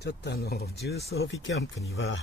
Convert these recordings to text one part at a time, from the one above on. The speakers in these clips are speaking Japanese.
ちょっとあの重装備キャンプには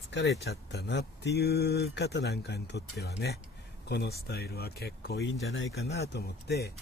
疲れちゃったなっていう方なんかにとってはねこのスタイルは結構いいんじゃないかなと思って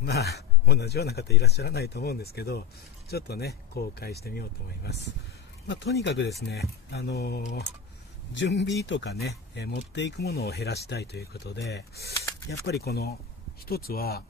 まあ同じような方いらっしゃらないと思うんですけどちょっとね公開してみようと思います、まあ、とにかくですねあのー準備とかね、え持っていくものを減らしたいということでやっぱりこの一つは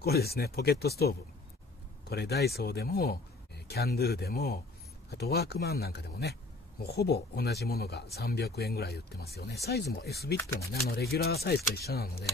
これですねポケットストーブ。これダイソーでもキャンドゥでもあとワークマンなんかでもねもうほぼ同じものが300円ぐらい売ってますよね。サイズも S ビットのねあのレギュラーサイズと一緒なので、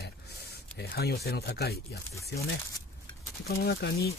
えー汎用性の高いやつですよね。この中に、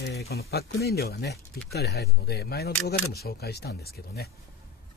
えーこのパック燃料がねぴったり入るので前の動画でも紹介したんですけどね。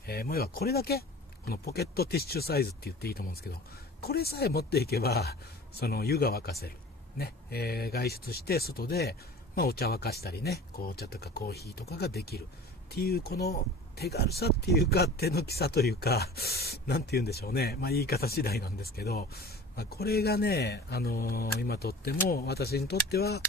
えーもう要はこれだけこのポケットティッシュサイズって言っていいと思うんですけどこれさえ持っていけばその湯が沸かせる、ねえー外出して外で、まあ、お茶沸かしたりね紅茶とかコーヒーとかができる。っていうこの手軽さっていうか手抜きさというか 何て言うんでしょうね、まあ、言い方次第なんですけど、まあこれがね、あのー今とっても私にとっては、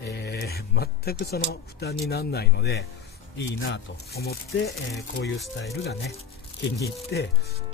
えー全くその負担にならないのでいいなと思って、えーこういうスタイルがね気に入って、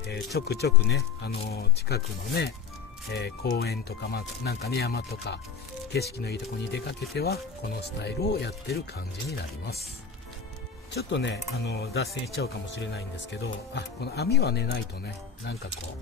えちょくちょくね、あの近くのね、え公園とか、まあ、なんかね山とか景色のいいとこに出かけてはこのスタイルをやってる感じになります。ちょっとねあの脱線しちゃうかもしれないんですけどあこの網はねないとねなんかこ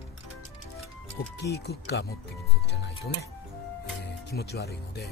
う大きいクッカー持ってきたじゃないとね、えー気持ち悪いので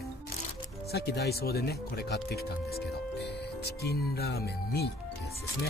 さっきダイソーでねこれ買ってきたんですけど、えーチキンラーメンミーってやつですね。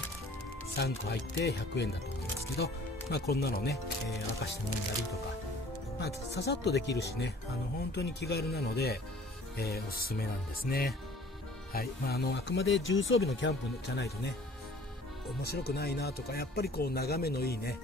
3個入って100円だと思いますけど、まあ、こんなのね、えー沸かして飲んだりとか、まあ、ささっとできるしねあの本当に気軽なので、えーおすすめなんですね。はい。まあ、あのあくまで重装備のキャンプじゃないとね面白くないなとかやっぱりこう眺めのいいね、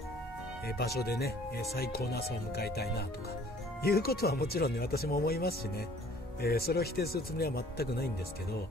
え場所でね、え最高の朝を迎えたいなとかいうことはもちろんね私も思いますしね、えーそれを否定するつもりは全くないんですけど、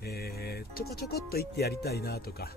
えーちょこちょこっと行ってやりたいなとか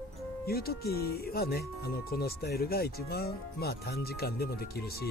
いう時はねあのこのスタイルが一番、まあ、短時間でもできるし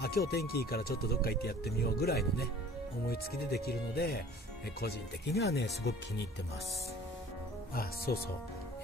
あ今日天気いいからちょっとどっか行ってやってみようぐらいのね思いつきでできるので、え個人的にはねすごく気に入ってます。あそうそう、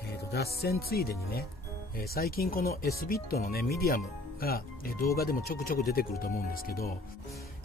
えーと脱線ついでにね、え最近この S ビットのねミディアムが、え動画でもちょくちょく出てくると思うんですけど、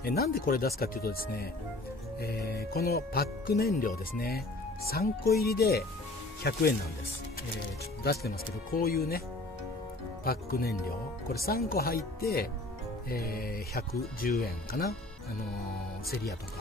えなんでこれ出すかっていうとですね、えーこのパック燃料ですね3個入りで100円なんです、えーちょっと出してますけどこういうねパック燃料。これ3個入って、えー110円かな、あのーセリアとか。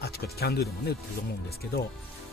あちこちキャンドゥでもね売ってると思うんですけど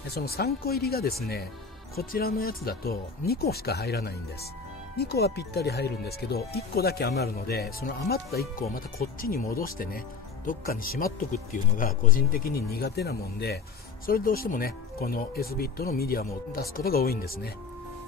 その3個入りがですねこちらのやつだと2個しか入らないんです。2個はぴったり入るんですけど1個だけ余るのでその余った1個をまたこっちに戻してねどっかにしまっとくっていうのが個人的に苦手なもんでそれどうしてもねこの S ビットのミディアムを出すことが多いんですね。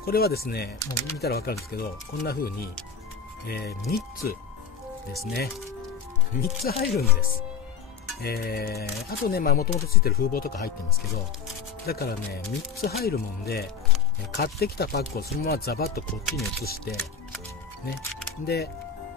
これはですねもう見たら分かるんですけどこんな風に、えー3つですね。3つ入るんです。えーあとね、まあ、もともとついてる風防とか入ってますけど、だからね、3つ入るもんで、買ってきたパックをそのままザバッとこっちに移して、ね、で、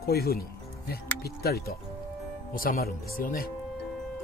こういう風に、ね、ぴったりと収まるんですよね。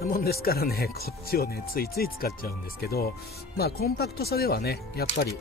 もんですからね、こっちをね、ついつい使っちゃうんですけど、まあ、コンパクトさではね、やっぱり、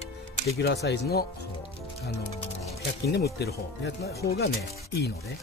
レギュラーサイズの方、あのー100均でも売ってる方、やの方がね、いいので、えー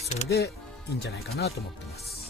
それでいいんじゃないかなと思ってます。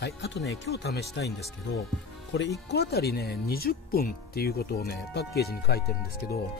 はい、あとね、今日試したいんですけど、これ1個あたりね、20分っていうことをね、パッケージに書いてるんですけど、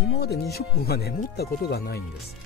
今まで20分はね、持ったことがないんです。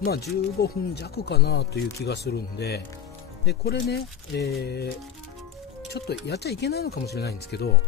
まあ15分弱かなという気がするんで、で、これね、えーちょっとやっちゃいけないのかもしれないんですけど、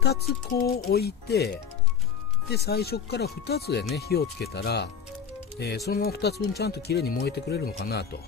2つこう置いて、で、最初から2つでね、火をつけたら、えーそのまま2つ分ちゃんと綺麗に燃えてくれるのかなと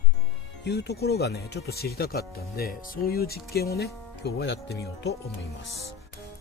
いうところがねちょっと知りたかったんでそういう実験をね今日はやってみようと思います。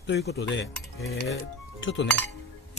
ということで、えーちょっとね、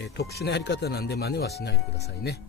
え特殊なやり方なんで真似はしないでくださいね。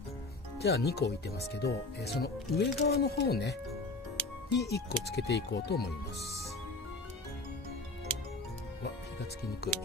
じゃあ2個置いてますけど、えその上側の方ねに1個つけていこうと思います。わ火がつきにくい。き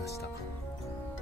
ました。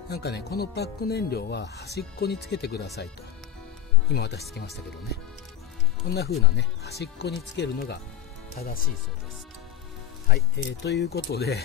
なんかねこのパック燃料は端っこにつけてくださいと。今私つけましたけどね。こんな風なね端っこにつけるのが正しいそうです。はい、えー、ということで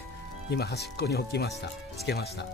今端っこに置きました。つけました。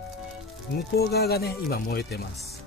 向こう側がね今燃えてます。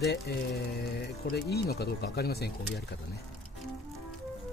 で、えー、これいいのかどうか分かりません。こういうやり方ね。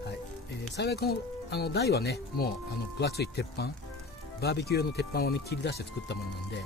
はい、えー、幸いこのあの台はねもうあの分厚い鉄板。バーベキュー用の鉄板をね切り出して作ったものなんで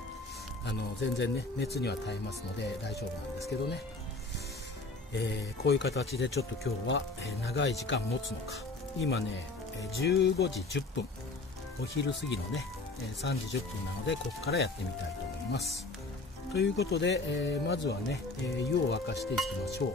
あの全然ね熱には耐えますので大丈夫なんですけどね、えー、こういう形でちょっと今日は、え長い時間持つのか。今ね15時10分。お昼過ぎのね3時10分なのでここからやってみたいと思います。ということで、えー、まずはね、えー、湯を沸かしていきましょう。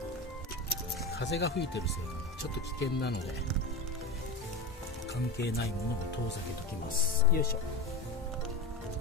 風が吹いてるせいかな。ちょっと危険なので関係ないものを遠ざけときます。よいしょ。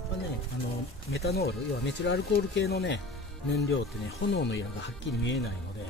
これねあのメタノール要はメチルアルコール系のね燃料ってね炎の色がはっきり見えないので、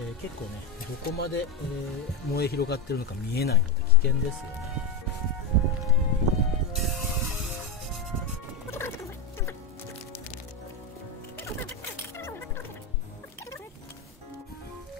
えー、結構ねどこまで、え燃え広がってるのか見えないので危険ですよね。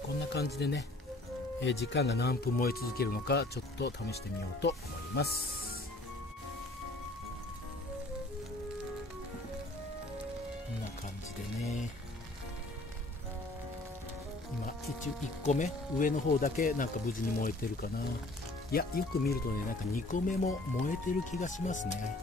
こんな感じでね、えー、時間が何分燃え続けるのかちょっと試してみようと思います。じでね。今一応1個目？上の方だけ？なんか無事に燃えてるかな。いやよく見るとねなんか2個目も燃えてる気がしますね。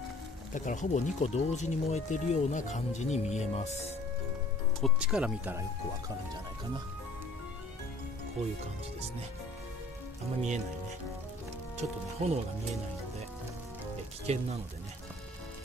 だからほぼ2個同時に燃えてるような感じに見えます。こっちから見たらよくわかるんじゃないかな。こういう感じですね。あんま見えないね。ちょっとね炎が見えないので危険なのでね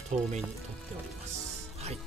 遠目に撮っております。はい。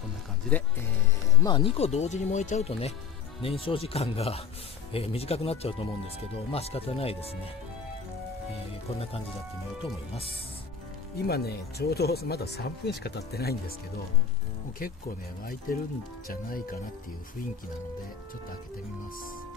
こんな感じで、えー、まあ2個同時に燃えちゃうとね燃焼時間が え、短くなっちゃうと思うんですけどまあ仕方ないですね、えー、こんな感じでやってみようと思います。今ねちょうどまだ3分しか経ってないんですけどもう結構ね沸いてるんじゃないかなっていう雰囲気なのでちょっと開けてみます。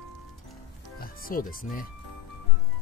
あそうですね、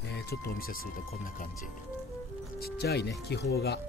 えー、ちょっとお見せするとこんな感じ。ちっちゃいね気泡が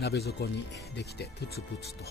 鍋底にできてプツプツと。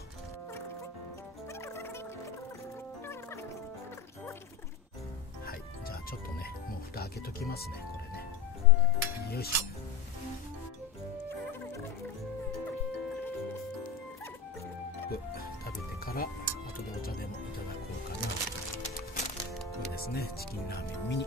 開けときますねこれね。よいしょ。食べてから後でお茶でもいただこうかな。これですねチキンラーメンミニ。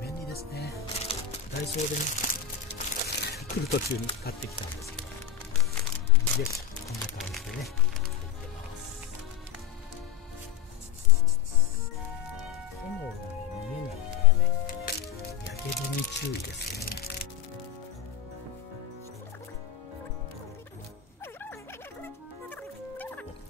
便利ですね。ダイソーでね来る途中に買ってきたんですけど。よしこ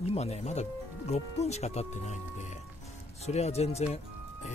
今ねまだ6分しか経ってないのでそれは全然、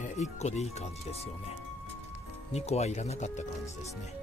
えー、1個でいい感じですよね。2個はいらなかった感じですね。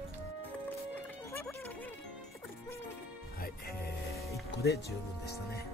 はい、えー、1個で十分でしたね、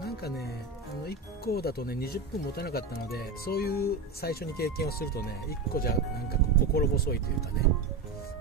なんかねあの1個だとね20分持たなかったのでそういう最初に経験をするとね1個じゃなんか心細いというかね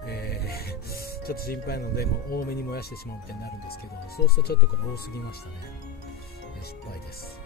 えー、ちょっと心配なのでもう多めに燃やしてしまうみたいになるんですけどそうするとちょっとこれ多すぎましたね。失敗です。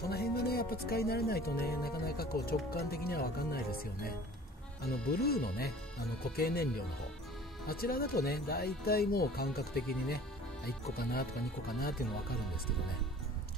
この辺がねやっぱ使い慣れないとねなかなかこう直感的には分かんないですよね。あのブルーのねあの固形燃料の方。あちらだとね大体もう感覚的にね1個かなとか2個かなっていうの分かるんですけどね。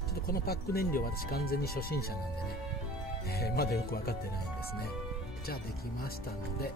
ちょっとこのパック燃料私完全に初心者なんでね、えー、まだよく分かってないんですね。じゃあできましたので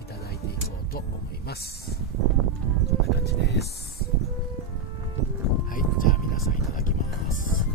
いただいていこうと思います。こんな感じです。はいさんいただきます。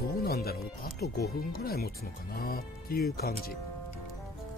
どうなんだろう。あと5分ぐらい持つのかなっていう感じ。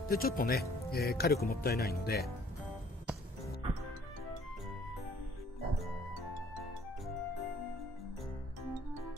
でちょっとね、えー、火力もったいないので。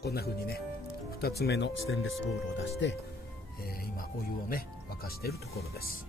こんな風にね2つ目のステンレスボウルを出して、えー、今お湯をね沸かしているところです。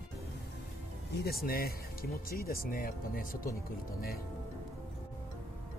いいですね。気持ちいいですね。やっぱね外に来るとね、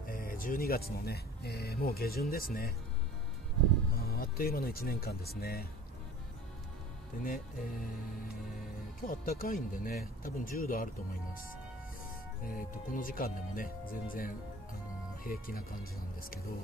えー、12月のね、えー、もう下旬ですね。ああっという間の1年間ですね。でね、えー、今日あったかいんでね多分10度あると思います。えーと、この時間でもね全然、あの平気な感じなんですけどや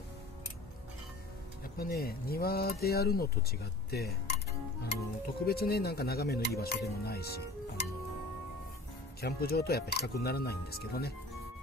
っぱね庭でやるのと違ってあの特別ねなんか眺めのいい場所でもないしキャンプ場とはやっぱ比較にならないんですけどね。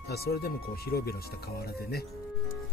だそれでもこう広々した河原でね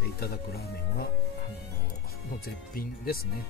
いただくラーメンはあのもう絶品ですね。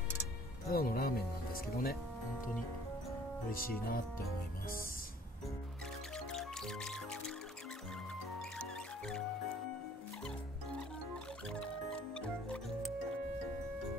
ただのラーメンなんですけどね。本当に美味しいなって思います。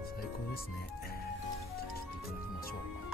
最高ですね。じゃあちょっといただきましょう。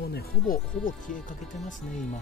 もうねほぼほぼ消えかけてますね今。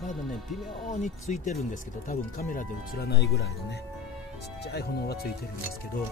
まだね微妙についてるんですけど多分カメラで映らないぐらいのねちっちゃい炎がついてるんですけど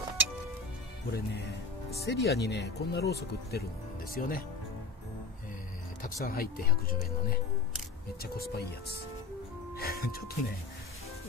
これねセリアにねこんなろうそく売ってるんですよね、えーたくさん入って110円のねめっちゃコスパいいやつ。ちょっとね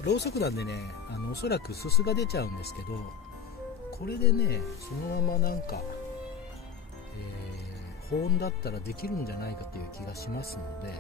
ろうそくなんでねあのおそらくすすが出ちゃうんですけどこれでねそのままなんか、えー保温だったらできるんじゃないかという気がしますので。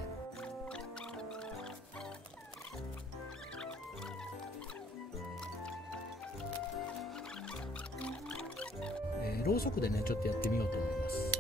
えーろうそくでねちょっとやってみようと思います。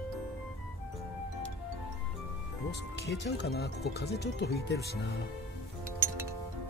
ろうそく消えちゃうかな？ここ風ちょっと吹いてるしな。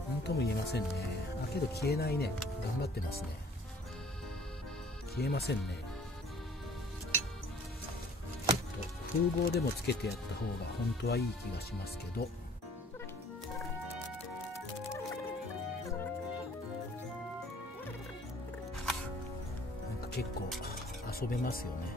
何とも言えませんね。あけど消えないね。頑張ってますね。消えませんね。風防でもつけてやった方が本当はいい気がしますけどなんか結構遊べますよね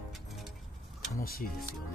楽しいですよね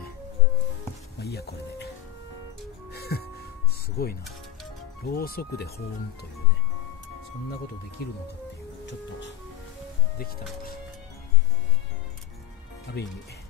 まあいいやこれですごいなろうそくで保温というねそんなことできるのかっていうちょっとできたらある意味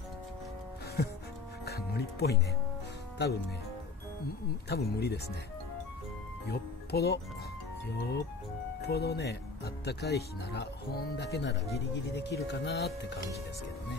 無理っぽいね。多分ね多分無理ですね。よっぽどよっぽどねあったかい日なら保温だけならギリギリできるかなって感じですけどね。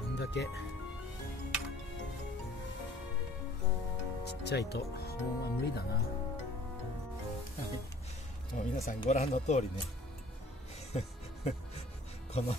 うんこんだけちっちゃいと保温は無理だな。もう皆さんご覧の通りね。この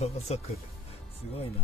ろうそくすごいな。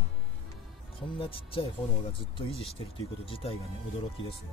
こんなちっちゃい炎がずっと維持してるということ自体がね驚きですね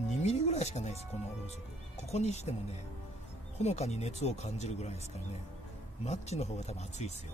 2ミリぐらいしかないですこのろうそく。ここにしてもねほのかに熱を感じるぐらいですからねマッチの方が多分熱いですよ。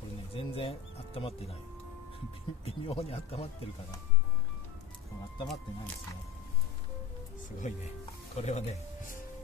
これね全然温まってない。微妙に温まってるから温まってないですね。すごいね。これはね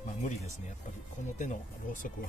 まあ無理ですね。やっぱりこの手のろうそくは。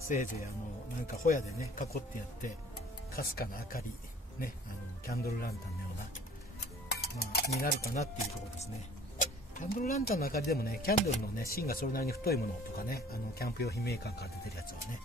せいぜいあのなんかホヤでね囲ってやってかすかな明かりねあのキャンドルランタンのような、まあ、になるかなっていうところですね。キャンドルランタンの明かりでもねキャンドルのね芯がそれなりに太いものとかねあのキャンプ用品メーカーから出てるやつはね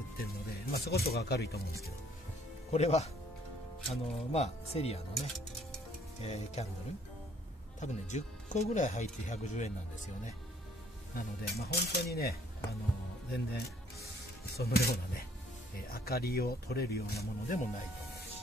売ってるので、まあ、そこそこ明るいと思うんですけどこれはあのまあセリアのね、えーキャンドル。多分ね10個ぐらい入って110円なんですよね。なので、まあ、本当にねあの全然そのようなね、えー明かりを取れるようなものでもないと思うし。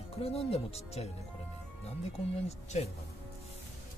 いくらなんでもちっちゃいよねこれね。なんでこんなにちっちゃいのか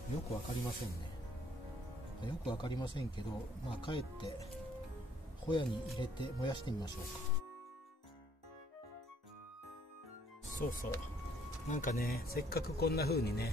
な。よく分かりませんね。よく分かりませんけどまあ帰ってホヤに入れて燃やしてみましょうか。そうそう。なんかねせっかくこんな風にね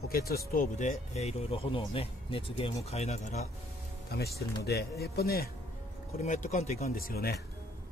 ポケットストーブで、えーいろいろ炎をね熱源を変えながら試してるのでやっぱねこれもやっとかんといかんですよね。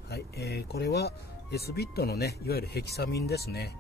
はい、えーこれは S ビットのねいわゆるヘキサミンですね。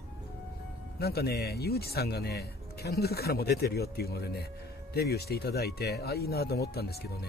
なんかねユージさんがねキャンドゥからも出てるよっていうのでねレビューしていただいてあいいなと思ったんですけどね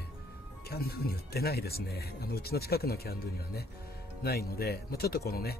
キャンドゥに売ってないですね。あのうちの近くのキャンドゥにはねないので、まあ、ちょっとこのね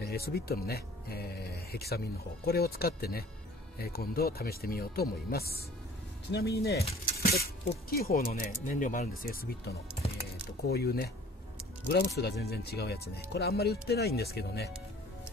S ビットのね、えーヘキサミンの方これを使ってね、え今度試してみようと思います。ちなみにね大きい方のね燃料もあるんです S ビットの、えーとこういうねグラム数が全然違うやつね。これあんまり売ってないんですけどね。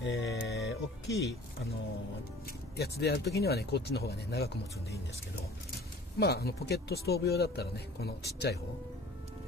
えー大きい、あのーやつでやるときにはねこっちの方がね長く持つんでいいんですけど。まああのポケットストーブ用だったらねこのちっちゃい方、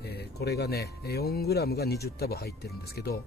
えーこれがね 4g が20束入ってるんですけど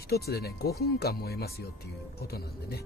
1つでね5分間燃えますよっていうことなんでね、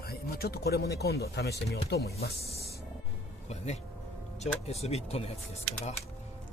はい。まあ、ちょっとこれもね今度試してみようと思います。これね一応 S ビットのやつですから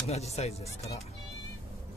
同じサイズですから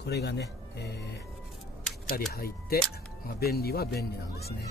これがね、えー、ぴったり入って、まあ、便利は便利なんですね。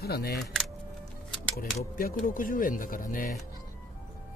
ただねこれ660円だからね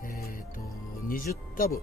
えっ、ー、と20タブ。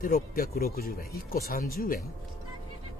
で660円。1個30円。っ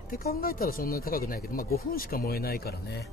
て考えたらそんなに高くないけど、まあ、5分しか燃えないからね。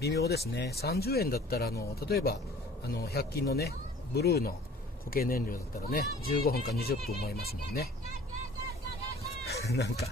微妙ですね。30円だったらあの例えばあの100均のねブルーの固形燃料だったらね15分か20分燃えますもんね。なんか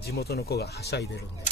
地元の子がはしゃいでるんで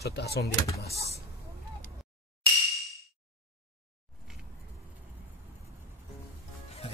ちょっと遊んでやります。はい、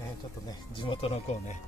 えー、ちょっとね地元の子をね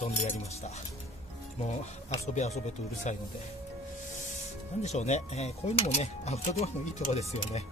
遊んでやりました。もう遊べ遊べとうるさいので。なんでしょうね、えー、こういうのもねアウトドアのいいとこですよね。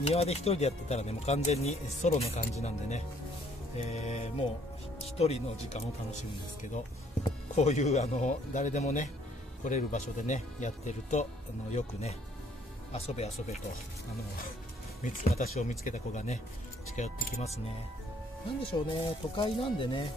庭で1人でやってたらねもう完全にソロの感じなんでね、えー、もう1人の時間を楽しむんですけどこういうあの誰でもね来れる場所でねやってるとあのよくね遊べ遊べとあの私を見つけた子がね近寄ってきますね。なんでしょうね都会なんでね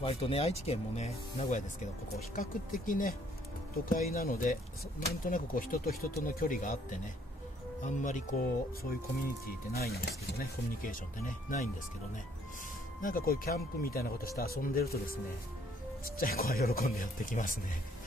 割とね愛知県もね名古屋ですけどここ比較的ね都会なのでなんとなくこう人と人との距離があってねあんまりこうそういうコミュニティってないんですけどねコミュニケーションってねないんですけどね。なんかこういうキャンプみたいなことして遊んでるとですねちっちゃい子は喜んでやってきますね。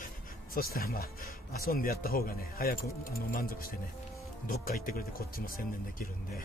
そしたらまあ遊んでやった方がね早くあの満足してねどっか行ってくれてこっちも専念できるんで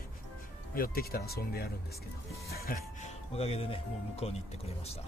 寄ってきたら遊んでやるんですけど。おかげでねもう向こうに行ってくれました。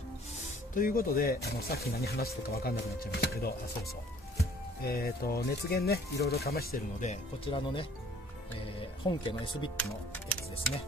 ということであのさっき何話してたか分かんなくなっちゃいましたけどあそうそう。えーと、熱源ねいろいろ試してるのでこちらのね、えー、本家の S ビットのやつですね、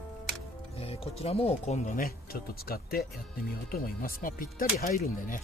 えー、こちらも今度ねちょっと使ってやってみようと思います、まあ、ぴったり入るんでね、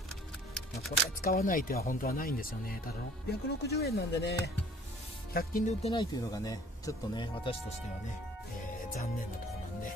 ま、これは使わない手は本当はないんですよね。ただ660円なんでね100均で売ってないというのがねちょっとね私としてはね、えー、残念なとこなんで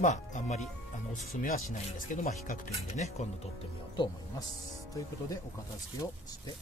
まああんまりあのおすすめはしないんですけど、まあ、比較的でね今度撮ってみようと思います。ということでお片付けをして、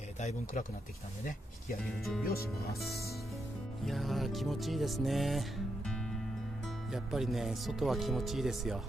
えー、だいぶ暗くなってきたんでね引き上げる準備をします。いやー気持ちいいですね。やっぱりね外は気持ちいいですよ、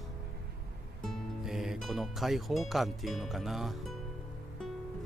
えー、この開放感っていうのかな。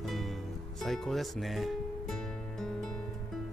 うん最高ですね。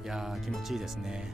いやー気持ちいいですね。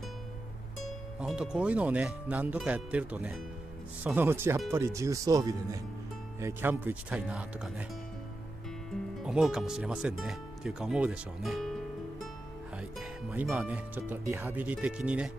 まあ、本当こういうのをね何度かやってるとねそのうちやっぱり重装備でね、えキャンプ行きたいなとかね思うかもしれませんね。っていうか思うでしょうね。はい、まあ、今はねちょっとリハビリ的にね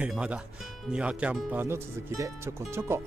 えまだ庭キャンパーの続きでちょこちょこ、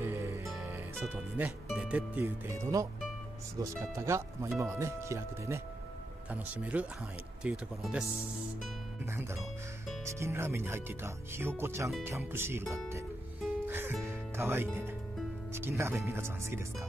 えー、外にね出てっていう程度の過ごし方が、まあ、今はね気楽でね楽しめる範囲っていうところです。なんだろう。チキンラーメンに入っていたひよこちゃんキャンプシールだって。かわいいね。チキンラーメン皆さん好きですか？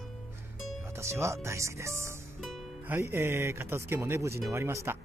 私は大好きです。はい、えー、片付けもね無事に終わりました、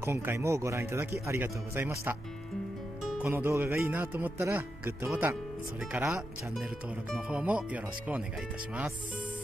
今回もご覧いただきありがとうございました。この動画がいいなと思ったらグッドボタンそれからチャンネル登録の方もよろしくお願いいたします。